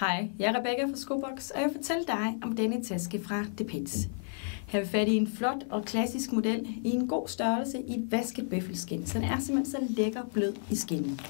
Hej, jeg er Rebecca fra Skobox, og jeg vil fortælle dig om denne taske fra Depends. Her vil fat i en flot og klassisk model i en god størrelse i vasket bøffelskin, så den er simpelthen så lækker blød i skinnen.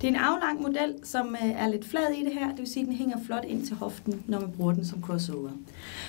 Det er en aflang model, som øh, er lidt flad i det her, det vil sige, at den hænger flot ind til hoften, når man bruger den som crossover.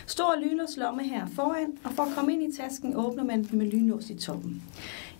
Stor lynlås lomme her foran, og for at komme ind i tasken åbner man den med lynlås i toppen.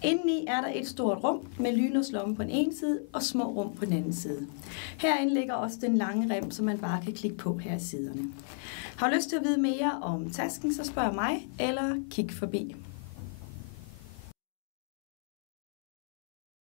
Indeni er der et stort rum med lynlåslomme på den ene side og små rum på den anden side. Herinde ligger også den lange rem, som man bare kan klikke på her i siderne. Har du lyst til at vide mere om tasken, så spørg mig eller kig forbi.